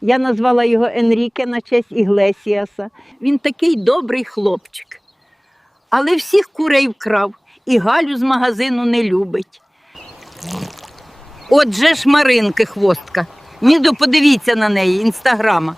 Я назвала його Енріке на честь Іглесіаса. Він такий добрий хлопчик. Але всіх курей вкрав і Галю з магазину не любить. Отже ж Маринки хвостка. Ніду подивіться на неї, інстаграма.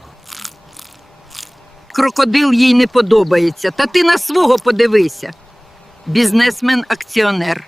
Крокодил їй не подобається. Та ти на свого подивися. Бізнесмен-акціонер.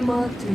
Мати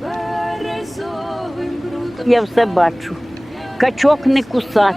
березовим брудом. Я все бачу. Качок не кусать,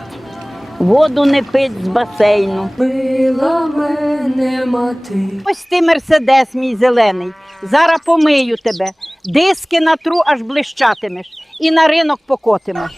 воду не пить з басейну. Била мене мати. Ось ти мерседес, мій зелений. Зараз помию тебе. Диски натру, аж блищатимеш, і на ринок покотимеш.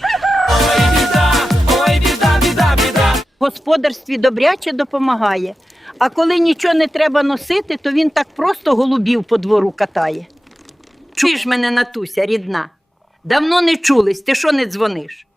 В господарстві добряче допомагає. А коли нічого не треба носити, то він так просто голубів по двору катає. Чуєш мене, Натуся, рідна? Давно не чулись, ти що не дзвониш?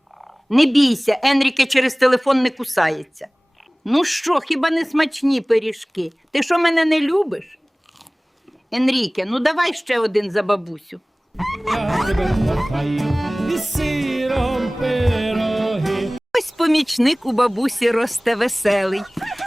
Не бійся, Енріке через телефон не кусається. Ну що, хіба не смачні пиріжки? Ти що мене не любиш? Енріке, ну давай ще один за бабусю. Ось помічник у бабусі росте веселий.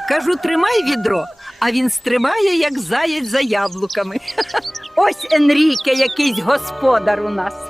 Кажу, тримай відро, а він стримає, як заєць за яблуками. Ось Енріке, якийсь господар у нас.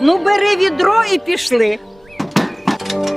Ну, бери відро і пішли.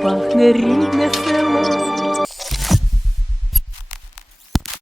Пахне рідне село